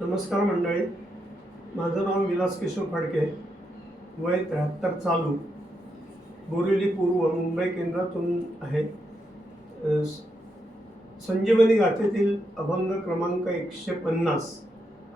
नमस्कार मंडळी. माझं नाव विलास किशोर फडके. वय त्र्याहत्तर चालू. बोरिवली पूर्व मुंबई केंद्रातून आहे. स- संजीवनी गाथेतील अभंग क्रमांक एकशे पन्नास.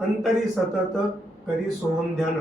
अंतरी सतत करी सोहम ध्यान.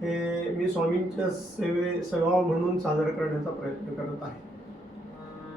हे मी स्वामींच्या सेवे सेवा म्हणून सादर करण्याचा प्रयत्न करत आहे.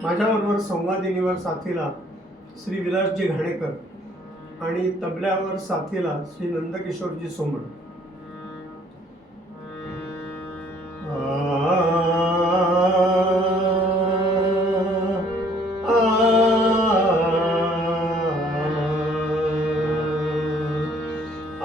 माझ्याबरोबर संवादिनीवर साथीला श्री विलासजी घाणेकर आणि तबल्यावर साथीला श्री नंदकिशोरजी सोमण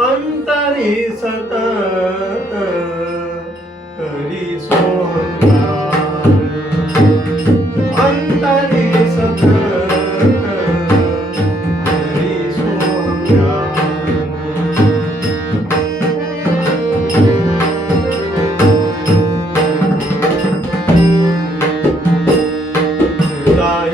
अंतरी सतत करी सोहंगार